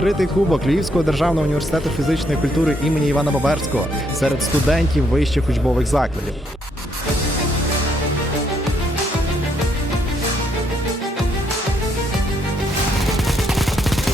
відкритий кубок Львівського державного університету фізичної культури імені Івана Баберського серед студентів вищих учбових закладів.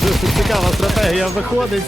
Дуже цікава стратегія виходить.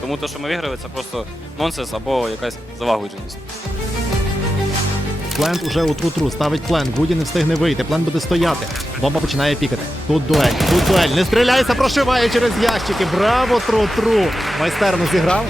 Тому те, що ми виграли, це просто нонсенс або якась завагудженість. Плент уже у тру-тру, ставить плен. Гуді не встигне вийти. Плен буде стояти. Бомба починає пікати. Тут дуель, тут дуель. Не стріляйся, прошиває через ящики. Браво, тру-тру. Майстерно зіграв.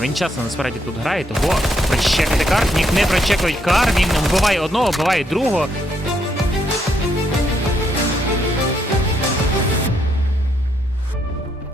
Він часто насправді тут грає, того прочекати карт, ніг не прочекують кар, він вбиває одного, вбиває другого.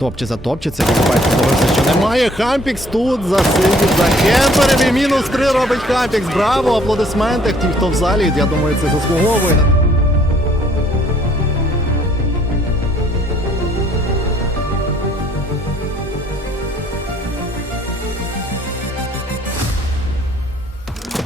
Топче топчеться, Вікупай подивився, що немає. Хампікс тут засидів за кемперів і мінус три робить Хампікс. Браво! Аплодисменти. Ті, хто в залі, я думаю, це заслуговує.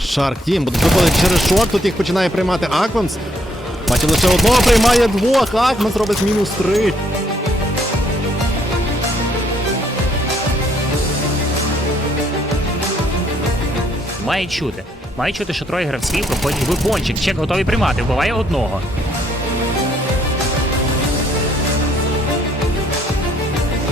Шарк Тім буде через шорт, тут їх починає приймати Акванс. Бачив лише одного приймає двох. Акванс робить мінус три. Має чути. Має чути, що троє гравців проходять вибончик. Чек готовий приймати, вбиває одного.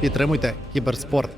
Підтримуйте кіберспорт.